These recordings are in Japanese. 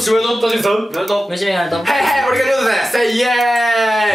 しおめでとうですおめでとう虫眼鏡とはいはい俺がリョウですねイエ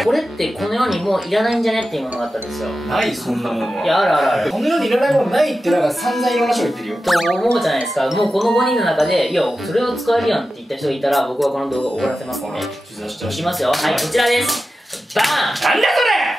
ーイ。これってこの世にもういらないんじゃねっていうものがあったんですよ。ないそんなものいやあるあるある。この世にいらないものないってなんか散々いろんな人が言ってるよ。と思うじゃないですか。もうこの5人の中でいやそれを使えるやんって言った人がいたら僕はこの動画を終わらせますので。いきますよ。はいこちらです。バーン。なんだ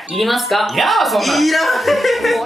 いりますか？いらんわそんな。んいらない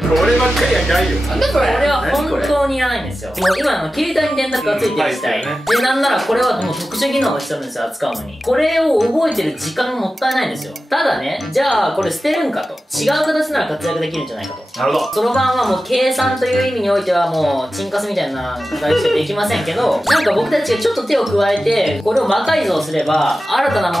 こればっかりやないよ。なんだそこれ？れは本当にいらないんですよ。もう今の携帯に電卓がついてる時代、うんでなんならこれはもう特殊技能が必要なんですよ扱うのに。これを覚えてる時間もったいないんですよ。ただねじゃあこれ捨てるんかと。違う形なら活躍できるんじゃないかと。なるほど。そろばんはもう計算という意味においてはもうチンカスみたいな形しかできませんけどなんか僕たちがちょっと手を加えてこれを魔改造すれば新たなも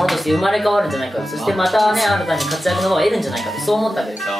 のとして生まれ変わるんじゃないかそしてまたね新たに活躍の場を得るんじゃないかとそう思ったわけですよ。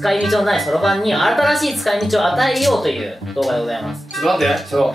使い道のないそろばんに新しい使い道を与えようという動画でございます。ちょっと待って。ちょっと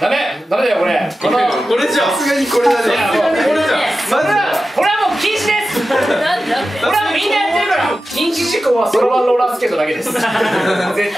ダメ。ダメだよこれ。このこれじゃさすがにこれだね。これじゃまずはこれはもう禁止ですなんでなんでこれはみんなやってるから。禁止事項はそろばんローラースケートだけです。絶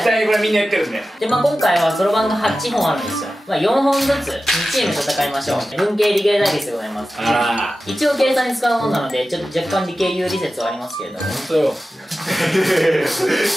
対これみんなやってるんで。でまあ今回はそろばんが8本あるんですよ。まあ4本ずつ2チーム戦いましょう。文系理系対決でございます。あ一応計算に使うものなのでちょっと若干理系有利説はありますけれども。本当よ。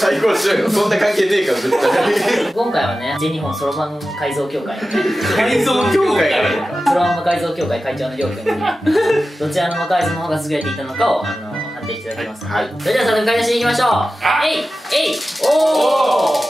対抗しろよ。そんな関係ねえから絶対。今回はね全日本そろばん改造協会。改造協会？そろばん魔改造協会会長のりょうくんにどちらの魔改造の方が優れていたのかをあの判定していただきますので、はい。それでは早速買い出しに行きましょう。えいえいおお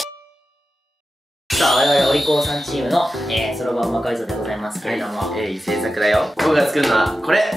さあ我々お利口さんチームのえーそろばん魔改造でございますけれども、えい制作だよ。僕が作るのはこれ。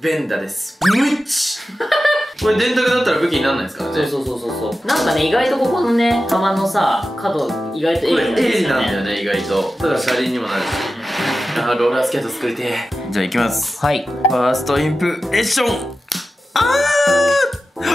ベンダです。ムッチこれ電卓だったら武器にならないですからね。そうそうそうそうそう。なんかね意外とここのね玉のさ角意外と鋭利なんですよ鋭利なんだよねね意外と。だから車輪にもなるし。あーローラースケート作りてえ。じゃあいきます。はい。ファーストインプレッション。あ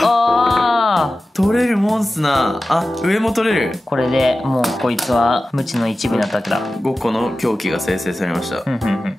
あー。取れるモンスナー。あ上も取れる。ーこれでもうこいつは無知の一部になった。わけだ5個の凶器が生成されました。うんうんうん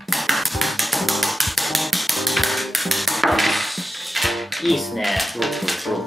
いいっすね。そうそうそうそう。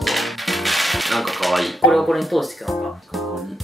なんか可愛い。これをこれに通していくのか。ここに。あ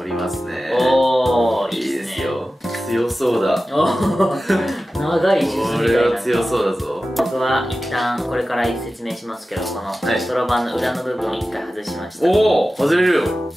通りますね。おおいいいですよ。強そうだ。おー 長い術みこれは強そうだぞ。僕は一旦これから説明しますけどこのはい。ストロバンの裏の部分を一回外しました。おお外れるよ。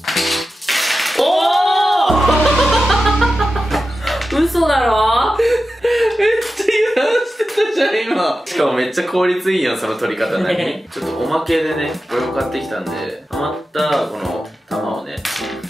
嘘だろめっちゃ油断してたしかもめっちゃ効率いいやんその取り方ね。ちょっとおまけでねこれを買ってきたんで余ったこの玉をね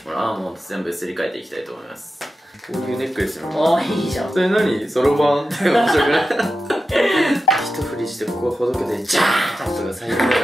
このアーモンド全部すり替えていきたいと思います。こういうネックレスのおーいいじゃん。それ何？そろばん？っ て面白くない？一振りしてここほどけてジャーンとか最悪だから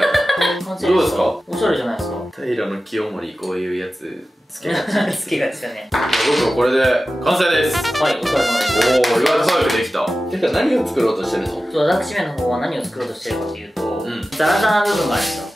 完成どうですか？おしゃれじゃないですか？平野清盛こういうやつつけがち。好きがちだね。僕はこれで完成です。はいお疲れ様です。おお意外と早くできた。てか何を作ろうとしてるの？ちょっと私めの方は何を作ろうとしてるかというと、ん。ザラザラな部分があるんですよ。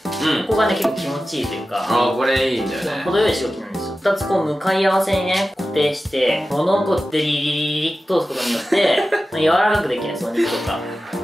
うん。ここがね結構気持ちいいというかああこれいいんだよね。程よい仕置きなん2つこう向かい合わせにね固定してこの子ってリリリリリと通すことによって柔らかくできるんですお肉とか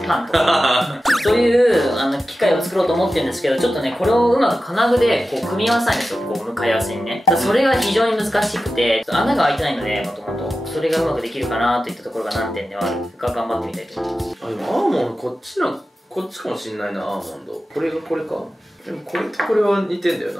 パンとかそういうあの機械を作ろうと思ってるんですけどちょっとねこれをうまく金具でこう組み合わせたいんですよこう向かい合わせにねそれが非常に難しくて穴が開いてないのでもともとそれがうまくできるかなといったところが難点ではあるが頑張ってみたいと思いますあでもアーモンドこっちなこっちかもしんないなアーモンドこれがこれかでもこれとこれは似てんだよ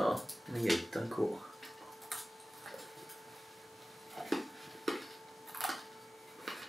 ないいや一旦こう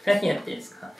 何やってるんですか？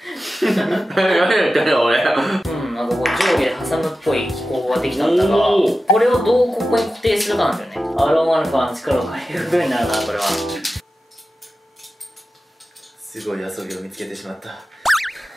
何やってんの俺。うん、なんかこう上下で挟むっぽい機構ができたんだがこれをどうここに固定するかなんだよね。アロンアルファの力を変える風になるなこれは。すごい遊びを見つけてしまった。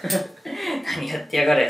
何やってやがる？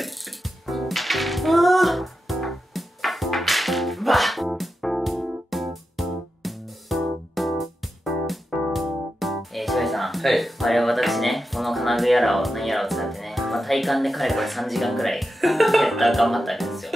あば。えー、翔平さん。はい。あれは私ね金具やらを何やらを使ってね、まあ、体感でかれこれ3時間くらいやった頑張ったわけですよ。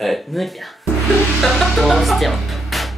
はい。無理だ。どうしても。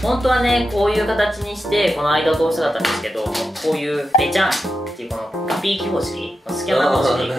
本当はねこういう形にしてこの間を通したかったんですけどこういうペチャンっていうこのピーキ方式スキャナー方式。ね。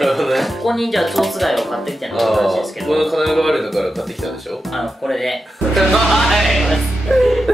ここにじゃあ蝶つがいを買ってきたのがあ話ですけど。この金具があるのから買ってきたんでしょ？あのこれで。はい。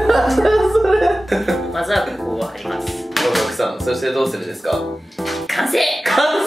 まずはここを貼りますさんそしてどうするんですか？完成！完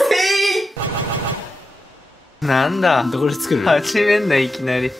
成！なんだ？どこで作る？始めんないいきなり。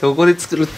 どこで作る？って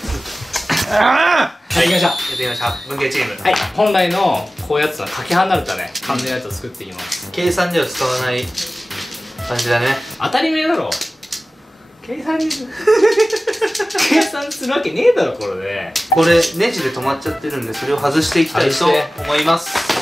あはい行きましょう。やってみました文系チーム。はい本来のこういうやつのかけ離れたね完全なやつを作っていきます。計算では使わない感じだね。当たり前だろ。計算に 計算するわけねえだろこれで。これネジで止まっちゃってるんでそれを外していきたいと思います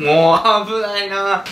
もう危ないな。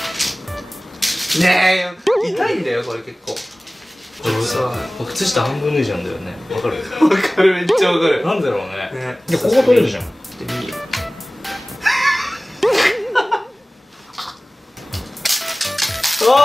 ねえ。痛いんだよこれ結構。これさ靴下半分脱いじゃうんだよね。わかる？わかる。めっちゃわかる。なんだろうね。ね。でここ取れるじゃん。おおよ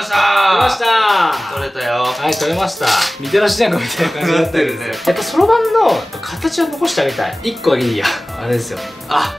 っしゃました。取れたよ。はい取れました。みたらしじゃんこみたいな感じになってるんですよ。やっぱそろばんの形を残してあげたい。1個だけでいいや。あれですよ。あ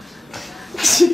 ちっ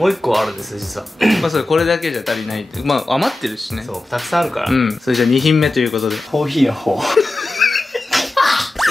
もう一個あるんです実は。まあそれこれだけじゃ足りないまあ余ってるしね。そうたくさんあるから。うん。それじゃあ2品目ということで。コーヒーの方。コー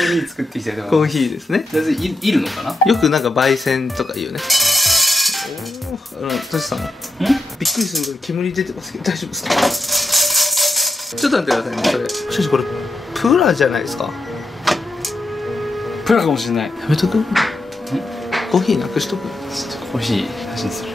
ヒー作っていきたいと思いますコーヒーですね。とりあえずいいるのかな？よくなんか焙煎とか言うね。おおトシさん。びっくりするぐらい煙出てますけど大丈夫ですか？ちょっと待ってくださいねそれ。しかしこれプラじゃないですか？プラかもしれない。やめとく？コーヒーなくしとく？ちょっとコーヒーなしにする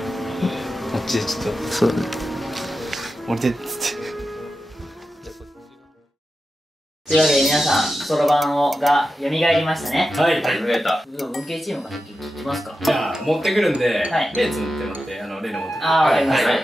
ちでちょっと。そうだね。降りてっつって。というわけで皆さんそろばんをが蘇りましたね。はい。始めた文系チームから聞きますか。じゃあ持ってくるんで、はい。目つむって待ってあの例の持ってああわかりました、はい。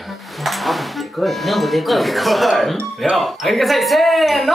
でかいなんかでかい音がしたんよあげてください。せーの！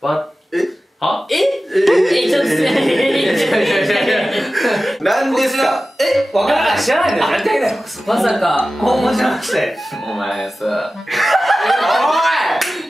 ばは？え？え？ちょっと失礼なんですか？えわあ知らないんだよ。やってあげないまさか本物じゃなくて。お前さ。おい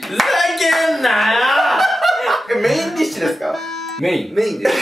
ふざけんなよ。メインディッシュですか？メイン。メインです。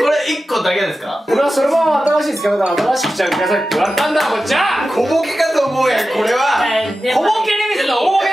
これ1個だけですか？俺はそれも新しい使い方新しくしてあげてくださいって言われたんだこっちは。小ボケかと思うやんこれは。で小ボケに見せた大ボケだ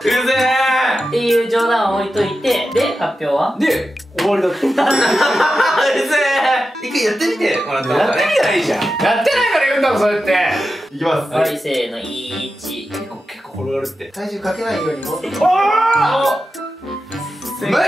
うぜえっていう冗談を置いといてで発表は？ろで終わりだって うぜ一回やってみてもらった方やってみたらいいじゃん。やってないから言うんだろそうやって。いきます。はいせーの1結構結構転がるって。体重かけないようにも無理だろ！お無理だろ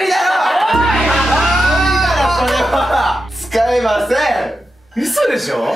これは。使えません。嘘でしょ？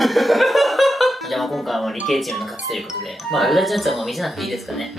じゃあまあ今回はもう理系チームの勝ちということで。まあ俺たちのやつはもう見せなくていいですかね。い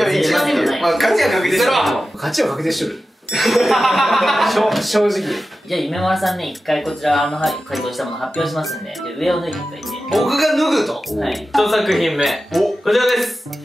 や一番ねまあ勝ちは確実だろ勝ちは確定しとる 正正直。じゃあ夢丸さんね一回こちらのはい回答したもの発表しますんでで上を脱いでいただいて。僕が脱ぐと。はい。1作品目。お。こちらです。め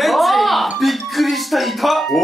っちゃびっくりしたいたおおこ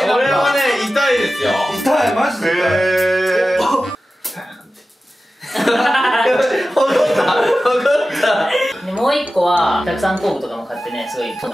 れはね痛いですよ痛いマジでへーでもう一個はたくさん工具とかも買ってねすごいこ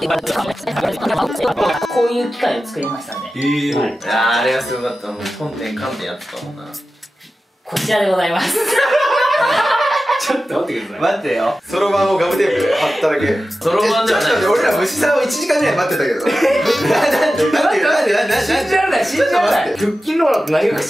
ういう機械を作りましたんで。ええはい。いやーあれがすごかった。もうトンテンカンテンやってたもんな。こちらでございますっと待ってください。待ってよ。そろばんをガムテープで貼っただけ。そろばんではない。俺ら虫さんを1時間ぐらい待ってたけど。ななんでなんでなんで信じられない信じられない。腹筋ローラーと何が違う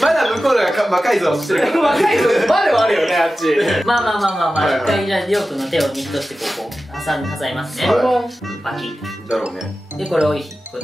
まだ向こうがか魔改造してるまではあるよねあっちまあまあまあまあまあはい一回じゃありょうくんの手をニットしてこうこう挟ん挟みますね。はバキ。だろうね。でこれを引く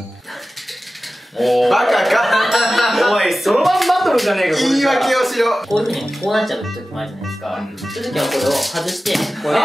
バカか。おいそろばんバトルじゃねえか言い訳をしろ。こういうふうにこうなっちゃう時もあるじゃないですか。そういう時はこれを外してこれあ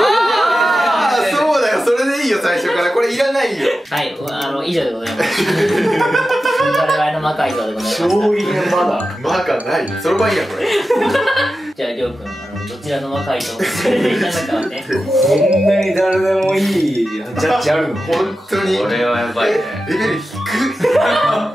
あそうだよ。それでいいよ最初から。これいらないよ。はいあの以上でございます 魔改造でございます衝撃のまだバカない。そろばんいいやこれ。じゃありょうくんあのどちらの魔改造をされていたのかはね。こんなに誰でもいいジャッジあるの？本当に。これはやばいね。えレベル低く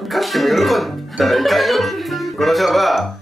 勝っても喜んだらいかんよ。この勝負は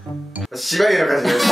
芝居の勝ちです。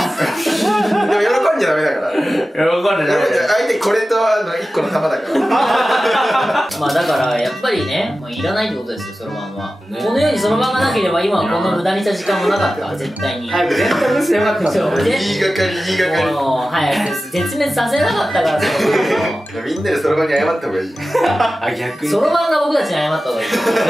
でも喜んじゃダメだかから。いやわかんない相手これとあの1個の玉だから。まあだからやっぱりね、まあ、いらないってことですよそろばんは、ね。このようにそろばんがなければ今はこの無駄にした時間もなかった 絶対に。早くレンタルしてよかったんだ。そ言いがかり言いがかり。もう早く絶滅させなかったからそろみんなでそろばんに謝った方がいい。あ逆に。そろばんが僕たちに謝った方がい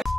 い